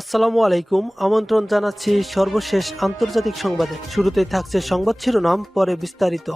আসসালামু আলাইকুম, আমন্ত্রণ জানাচ্ছি সর্বশেষ আন্তর্জাতিক সংবাদে। শুরুতেই থাকছে সংবাদ শিরোনাম, পরে বিস্তারিত।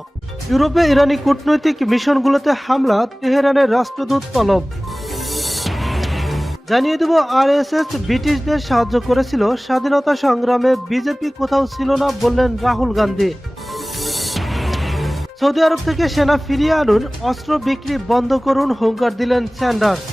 ইউরোপে ইরানি কূটনৈতিক মিশনগুলোতে হামলা, তেহরানের রাষ্ট্রদূত তলব। জানিয়ে দেব, আরএসএস ব্রিটিশদের সাহায্য করেছিল, স্বাধীনতা সংগ্রামে বিজেপি কোথাও ছিল না বললেন রাহুল গান্ধী। সৌদি আরব থেকে সেনা ফিরিয়ে আনুন, অস্ত্র বিক্রি বন্ধ করুন, হুঙ্কার দিলেন স্যান্ডার্স।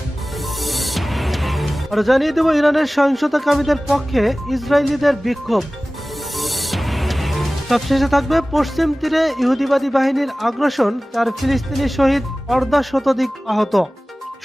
আর জানিয়ে দেব ইরানের সহিংসতাকামীদের পক্ষে ইসরায়েলিদের বিক্ষোভ। সবশেষে থাকবে পশ্চিম তীরে ইহুদিবাদী বাহিনীর আগ্রাসন, তার ফিলিস্তিনি শহীদ অর্ধা শতাধিক আহত।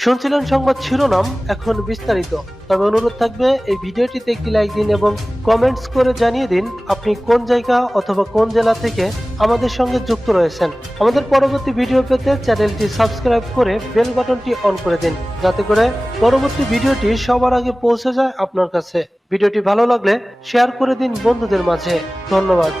শুনছিলেন সংবাদ শিরোনাম, এখন বিস্তারিত। তবে অনুরোধ থাকবে, এই ভিডিওটিতে একটি লাইক দিন এবং কমেন্টস করে জানিয়ে দিন আপনি কোন জায়গা অথবা কোন জেলা থেকে আমাদের সঙ্গে যুক্ত রয়েছেন। আমাদের পরবর্তী ভিডিও পেতে চ্যানেলটি সাবস্ক্রাইব করে বেল বাটনটি অন করে দিন, যাতে করে পরবর্তী ভিডিওটি সবার আগে পৌঁছে যায় আপনার কাছে। ভিডিওটি ভালো লাগলে শেয়ার করে দিন বন্ধুদের মাঝে। ধন্যবাদ।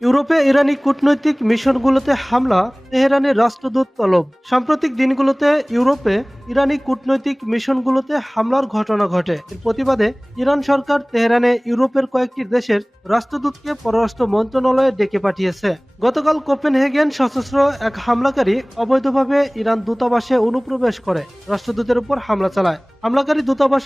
ইউরোপে ইরানি কূটনৈতিক মিশনগুলোতে হামলা তেহরানের রাষ্ট্রদূত তলব। সাম্প্রতিক দিনগুলোতে ইউরোপে ইরানি কূটনৈতিক মিশনগুলোতে হামলার ঘটনা ঘটে। এর প্রতিবাদে ইরান সরকার তেহরানে ইউরোপের কয়েকটি দেশের রাষ্ট্রদূতকে পররাষ্ট্র মন্ত্রণালয়ে ডেকে পাঠিয়েছে। গতকাল কোপেনহেগেন সশস্ত্র এক হামলাকারী অবৈধভাবে ইরান দূতাবাসে অনুপ্রবেশ করে। রাষ্ট্রদূতের উপর হামলা চালায়। হামলাকারী দূতাবাস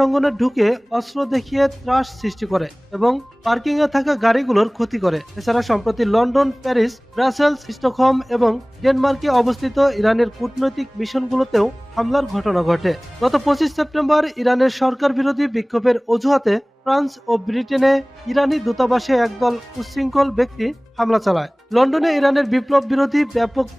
অঙ্গনে ঢুকে অস্ত্র দেখিয়ে ত্রাস সৃষ্টি করে এবং পার্কিংয়ে থাকা গাড়িগুলোর ক্ষতি করে। এছাড়া সম্প্রতি লন্ডন, প্যারিস, ব্রাসেলস, স্টকহোম এবং ডেনমার্কে অবস্থিত ইরানের কূটনৈতিক মিশনগুলোতেও হামলার ঘটনা ঘটে। গত পঁচিশ সেপ্টেম্বর ইরানের সরকার বিরোধী বিক্ষোভের অজুহাতে ফ্রান্স ও ব্রিটেনে ইরানি দূতাবাসে একদল উচ্ছৃঙ্খল ব্যক্তি হামলা চালায়। লন্ডনে ইরানের বিপ্লব বিরোধী ব্যাপক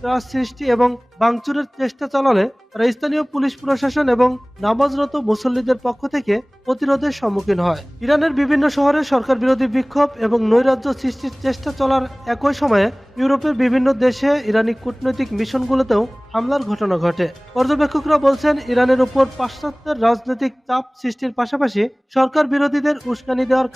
ত্রাস সৃষ্টি এবং ভাঙচুরের চেষ্টা চালালে তারা স্থানীয় পুলিশ প্রশাসন এবং নামাজরত মুসল্লিদের পক্ষ থেকে প্রতিরোধের সম্মুখীন হয়। ইরানের বিভিন্ন শহরে সরকার বিরোধী বিক্ষোভ এবং নৈরাজ্য সৃষ্টির চেষ্টা চলার একই সময়ে ইউরোপের বিভিন্ন দেশে ইরানি কূটনৈতিক মিশনগুলোতেও হামলার ঘটনা ঘটে। পর্যবেক্ষকরা বলছেন, ইরানের উপর পাশ্চাত্যের রাজনৈতিক চাপ সৃষ্টির পাশাপাশি সরকার বিরোধীদের উস্কানি দেওয়ার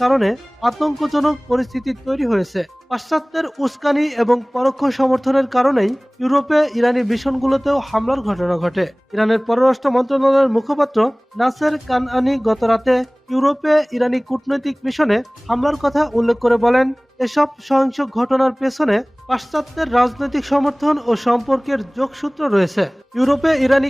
কারণে আতঙ্কজনক পরিস্থিতি তৈরি হয়েছে। পাশ্চাত্যের উস্কানি এবং পরোক্ষ সমর্থনের কারণেই ইউরোপে ইরানি মিশনগুলোতেও হামলার ঘটনা ঘটে। ইরানের পররাষ্ট্র মন্ত্রণালয়ের মুখপাত্র নাসের কানআনি গত রাতে ইউরোপে ইরানি কূটনৈতিক মিশনে হামলার কথা উল্লেখ করে বলেন, এসব সহিংস ঘটনার পেছনে পাশ্চাত্যের রাজনৈতিক সমর্থন ও সম্পর্কের যোগসূত্র রয়েছে। ইউরোপে ইরানি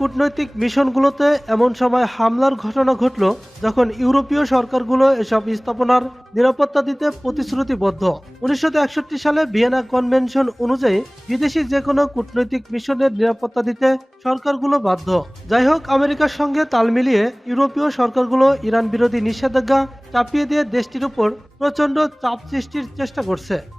কূটনৈতিক মিশনগুলোতে এমন সময় হামলার ঘটনা ঘটল, যখন ইউরোপীয় সরকারগুলো এসব স্থাপনার নিরাপত্তা দিতে প্রতিশ্রুতিবদ্ধ। উনিশশো একষট্টি সালে ভিয়েনা কনভেনশন অনুযায়ী বিদেশি যে কোনো কূটনৈতিক মিশনের নিরাপত্তা দিতে সরকারগুলো বাধ্য। যাই হোক, আমেরিকার সঙ্গে তাল মিলিয়ে ইউরোপীয় সরকারগুলো ইরান বিরোধী নিষেধাজ্ঞা চাপিয়ে দিয়ে দেশটির উপর প্রচণ্ড চাপ সৃষ্টির চেষ্টা করছে।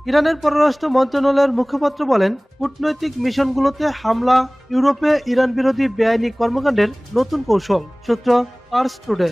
ইরানের পররাষ্ট্র মন্ত্রণালয়ের মুখপাত্র বলেন, কূটনৈতিক মিশনগুলোতে হামলা, ইউরোপে ইরান বিরোধী বেআইনি কর্মকাণ্ডের নতুন কৌশল, সূত্র পার্স টুডে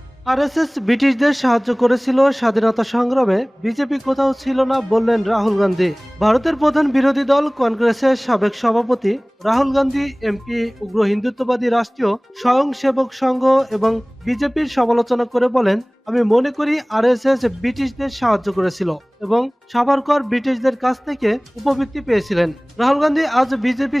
আরএসএস ব্রিটিশদের সাহায্য করেছিল স্বাধীনতা সংগ্রামে, বিজেপি কোথাও ছিল না বললেন রাহুল গান্ধী। ভারতের প্রধান বিরোধী দল কংগ্রেসের সাবেক সভাপতি রাহুল গান্ধী, এমপি, উগ্র হিন্দুত্ববাদী রাষ্ট্রীয় স্বয়ংসেবক সংঘ এবং বিজেপির সমালোচনা করে বলেন, আমি মনে করি আরএসএস ব্রিটিশদের সাহায্য করেছিল এবং সাভারকর ব্রিটিশদের কাছ থেকে উপবৃত্তি পেয়েছিলেন। রাহুল গান্ধী আজ বিজেপি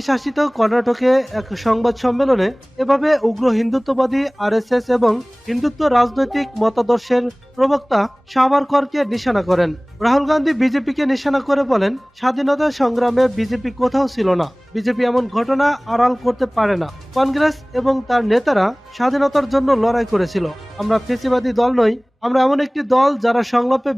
শাসিত কর্ণাটকে এক সংবাদ সম্মেলনে এভাবে উগ্র হিন্দুত্ববাদী আরএসএস এবং হিন্দুত্ব রাজনৈতিক মতাদর্শের প্রবক্তা সাভারকরকে নিশানা করেন। রাহুল গান্ধী বিজেপিকে নিশানা করে বলেন, স্বাধীনতা সংগ্রামে বিজেপি কোথাও ছিল না। বিজেপি এমন ঘটনা আড়াল করতে পারে না। কংগ্রেস এবং তার নেতারা স্বাধীনতার জন্য লড়াই করেছিল। আমরা ফেসিবাদী দল নই, আমরা এমন একটি দল যারা সংলাপে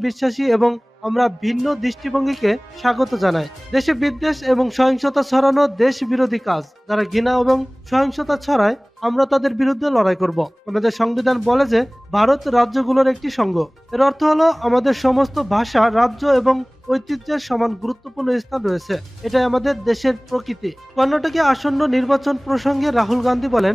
বিশ্বাসী এবং আমরা ভিন্ন দৃষ্টিভঙ্গিকে স্বাগত জানাই। দেশে বিদ্বেষ এবং সহিংসতা ছড়ানো দেশ বিরোধী কাজ, যারা ঘৃণা এবং সহিংসতা ছড়ায় আমরা তাদের বিরুদ্ধে লড়াই করব। আমাদের সংবিধান বলে যে, ভারত রাজ্যগুলোর একটি সংঘ। এর অর্থ হলো, আমাদের সমস্ত ভাষা, রাজ্য এবং ঐতিহ্যের সমান গুরুত্বপূর্ণ স্থান রয়েছে। এটাই আমাদের দেশের প্রকৃতি। কর্ণাটকে আসন্ন নির্বাচন প্রসঙ্গে রাহুল গান্ধী বলেন,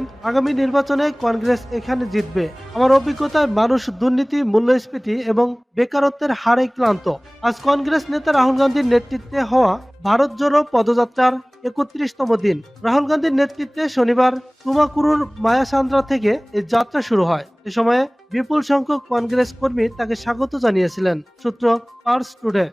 আগামী নির্বাচনে কংগ্রেস এখানে জিতবে। আমার অভিজ্ঞতায় মানুষ দুর্নীতি, মূল্যস্ফীতি এবং বেকারত্বের হারে ক্লান্ত। আজ কংগ্রেস নেতা রাহুল গান্ধীর নেতৃত্বে হওয়া ভারত জোড়ো পদযাত্রার একত্রিশতম দিন। রাহুল গান্ধীর নেতৃত্বে শনিবার তুমাকুরুর মায়াসান্দ্রা থেকে এই যাত্রা শুরু হয়। এ সময়ে বিপুল সংখ্যক কংগ্রেস কর্মী তাকে স্বাগত জানিয়েছিলেন। সূত্র পার্স টুডে।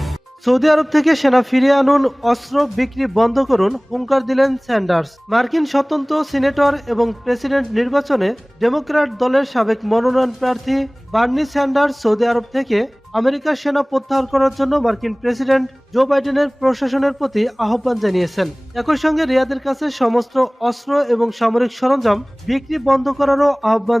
সৌদি আরব থেকে সেনা ফিরিয়ে আনুন, অস্ত্র বিক্রি বন্ধ করুন, হুঙ্কার দিলেন স্যান্ডার্স। মার্কিন স্বতন্ত্র সিনেটর এবং প্রেসিডেন্ট নির্বাচনে ডেমোক্র্যাট দলের সাবেক মনোনয়ন প্রার্থী বার্নি স্যান্ডার্স সৌদি আরব থেকে আমেরিকার সেনা প্রত্যাহার করার জন্য মার্কিন প্রেসিডেন্ট জো বাইডেনের প্রশাসনের প্রতি আহ্বান জানিয়েছেন। একই সঙ্গে রিয়াদের কাছে সমস্ত অস্ত্র এবং সামরিক সরঞ্জাম বিক্রি বন্ধ করারও আহ্বান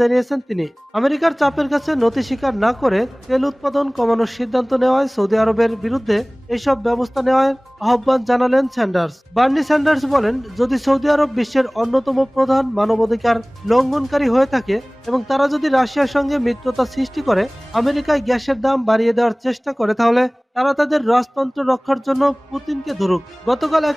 জানিয়েছেন তিনি। আমেরিকার চাপের কাছে নথি স্বীকার না করে তেল উৎপাদন কমানোর সিদ্ধান্ত নেওয়ায় সৌদি আরবের বিরুদ্ধে এসব ব্যবস্থা নেওয়ার আহ্বান জানালেন স্যান্ডার্স। বার্নি স্যান্ডার্স বলেন, যদি সৌদি আরব বিশ্বের অন্যতম প্রধান মানবাধিকার লঙ্ঘনকারী হয়ে থাকে এবং তারা যদি রাশিয়ার সঙ্গে মিত্রতা সৃষ্টি করে, আমেরিকায় গ্যাসের দাম বাড়িয়ে দেওয়ার চেষ্টা করে, তাহলে তারা তাদের রাজতন্ত্র রক্ষার জন্য পুতিনকে ধরুক। গতকাল এক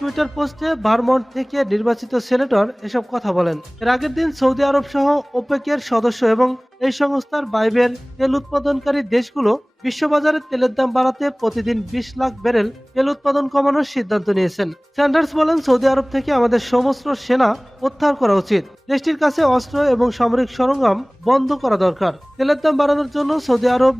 টুইটার পোস্টে ভারমন্ট থেকে নির্বাচিত সেনেটর এসব কথা বলেন। এর আগের দিন সৌদি আরব সহ ওপেকের সদস্য এবং এই সংস্থার বাইবের তেল উৎপাদনকারী দেশগুলো বিশ্ববাজারে তেলের দাম বাড়াতে প্রতিদিন বিশ লাখ ব্যারেল তেল উৎপাদন কমানোর সিদ্ধান্ত নিয়েছেন। স্যান্ডার্স বলেন, সৌদি আরব থেকে আমাদের সমস্ত সেনা প্রত্যাহার করা উচিত। দেশটির কাছে অস্ত্র এবং সামরিক সরঞ্জাম বন্ধ করা দরকার। তেলের দাম বাড়ানোর জন্য সৌদি আরব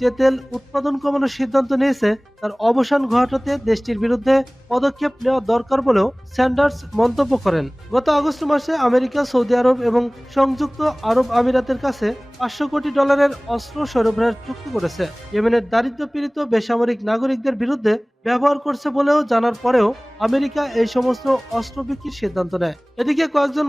যে তেল উৎপাদন কমানোর সিদ্ধান্ত নিয়েছে, তার অবসান ঘটাতে দেশটির বিরুদ্ধে পদক্ষেপ নেওয়া দরকার বলেও স্যান্ডার্স মন্তব্য করেন। গত আগস্ট মাসে আমেরিকা, সৌদি আরব এবং সংযুক্ত আরব আমিরাতের কাছে পাঁচশো কোটি ডলারের অস্ত্র সরবরাহের চুক্তি করেছে। ইয়েমেনের দারিদ্র পীড়িত বেসামরিক নাগরিকদের বিরুদ্ধে ব্যবহার করছে বলেও জানার পরেও আমেরিকা এই সমস্ত অস্ত্র বিক্রির সিদ্ধান্ত নেয়। এদিকে কয়েকজন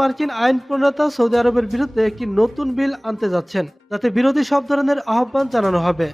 মার্কিন আইন প্রণেতা সৌদি আরবের বিরুদ্ধে একটি নতুন বিল আনতে যাচ্ছেন, যাতে বিরোধী সব ধরনের আহ্বান জানানো হবে।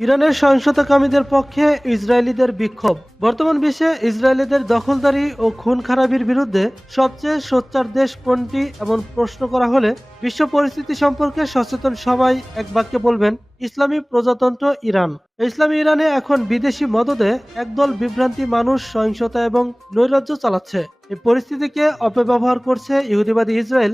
ইরানের সহিংসতাকামীদের পক্ষে ইসরায়েলিদের বিক্ষোভ। বর্তমান বিশ্বে ইসরায়েলিদের দখলদারি ও খুন খারাপির বিরুদ্ধে সবচেয়ে সোচ্চার দেশ কোনটি এমন প্রশ্ন করা হলে বিশ্ব পরিস্থিতি সম্পর্কে সচেতন সবাই এক বাক্যে বলবেন, ইসলামী প্রজাতন্ত্র ইরান। ইসলামী ইরানে এখন বিদেশি মদদে একদল বিভ্রান্তি মানুষ সহিংসতা এবং নৈরাজ্য চালাচ্ছে। এই পরিস্থিতিকে অপব্যবহার করছে ইহুদিবাদী ইসরায়েল,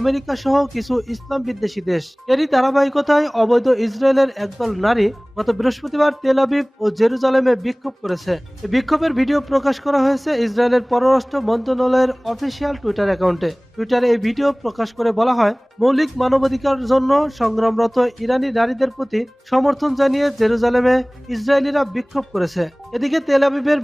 আমেরিকা সহ কিছু ইসলাম বিদ্বেষী দেশ। এরই ধারাবাহিকতায় অবৈধ ইসরায়েলের একদল নারী গত বৃহস্পতিবার তেল আবিব ও জেরুজালেমে বিক্ষোভ করেছে। বিক্ষোভের ভিডিও প্রকাশ করা হয়েছে ইসরায়েলের পররাষ্ট্র মন্ত্রণালয়ের অফিসিয়াল টুইটার অ্যাকাউন্টে। টুইটারে এই ভিডিও প্রকাশ করে বলা হয়, মৌলিক মানবাধিকার জন্য সংগ্রামরত ইরানি নারীদের প্রতি সমর্থন জানিয়ে জেরুজালেমে ইসরায়েলিরা বিক্ষোভ করেছে। এদিকে তেল আবিবের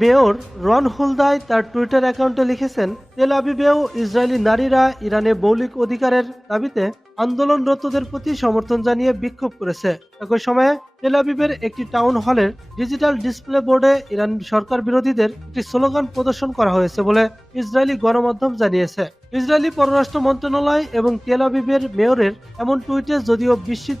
মেয়র রন হুলদাই তার টুইটার অ্যাকাউন্টে লিখেছেন, তেল আবিবেও ইসরায়েলি নারীরা ইরানে মৌলিক অধিকারের দাবিতে আন্দোলনরতদের প্রতি সমর্থন জানিয়ে বিক্ষোভ করেছে। একই সময়ে তেল আবিবের একটি টাউন হলের ডিজিটাল ডিসপ্লে বোর্ডে ইরান সরকার বিরোধীদের একটি স্লোগান প্রদর্শন করা হয়েছে বলে ইসরায়েলি গণমাধ্যম জানিয়েছে। ইসরায়েলি পররাষ্ট্র মন্ত্রণালয় এবং তেল আবিবের মেয়রের এমন টুইটে যদিও বিস্মিত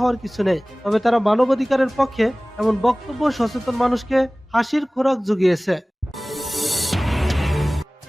হওয়ার কিছু নেই, তবে তারা মানবাধিকারের পক্ষে এমন বক্তব্য সচেতন মানুষকে হাসির খোরাক জুগিয়েছে।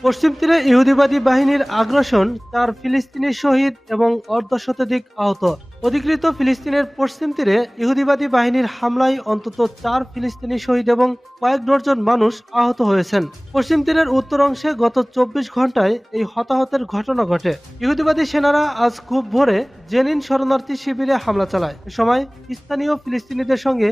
পশ্চিম তীরে ইহুদিবাদী বাহিনীর আগ্রাসন চার ফিলিস্তিনি শহীদ এবং অর্ধশতাধিক আহত। অধিকৃত ফিলিস্তিনের পশ্চিম তীরে ইহুদিবাদী বাহিনীর হামলায় অন্তত চার ফিলিস্তিনি শহীদ এবং কয়েক ডজন মানুষ আহত হয়েছেন। পশ্চিম তীরের উত্তর অংশে গত চব্বিশ ঘন্টায় এই হতাহতের ঘটনা ঘটে। ইহুদিবাদী সেনারা আজ খুব ভোরে জেনিন শরণার্থী শিবিরে হামলা চালায়। এ সময় স্থানীয় ফিলিস্তিনিদের সঙ্গে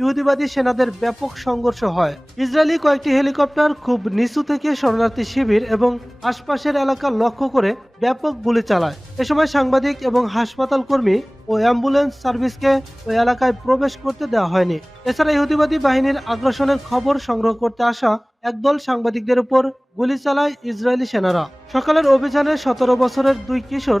ইহুদিবাদী সেনাদের ব্যাপক সংঘর্ষ হয়। ইসরায়েলি কয়েকটি হেলিকপ্টার খুব নিচু থেকে শরণার্থী শিবির এবং আশপাশের এলাকা লক্ষ্য করে ব্যাপক গুলি চালায়। এ সময় সাংবাদিক এবং হাসপাতাল কর্মী ও অ্যাম্বুলেন্স সার্ভিসকে ওই এলাকায় প্রবেশ করতে দেওয়া হয়নি। এছাড়া ইহুদিবাদী বাহিনীর আগ্রাসনের খবর সংগ্রহ করতে আসা একদল সাংবাদিকদের উপর গুলি চালায় ইসরায়েলি সেনারা। সকালের অভিযানে সতেরো বছরের দুই কিশোর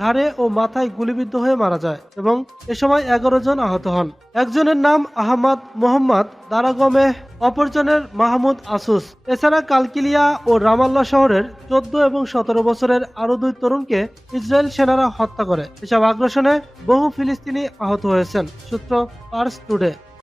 ঘাড়ে ও মাথায় গুলিবিদ্ধ হয়ে মারা যায় এবং এ সময় এগারো জন আহত হন। একজনের নাম আহমদ মোহাম্মদ, দারাগমে অপরজনের মাহমুদ আসুস। এছাড়া কালকিলিয়া ও রামাল্লা শহরের চোদ্দ এবং সতেরো বছরের আরও দুই তরুণকে ইসরায়েল সেনারা হত্যা করে। এসব আগ্রাসনে বহু ফিলিস্তিনি আহত হয়েছেন, সূত্র পার্স টুডে।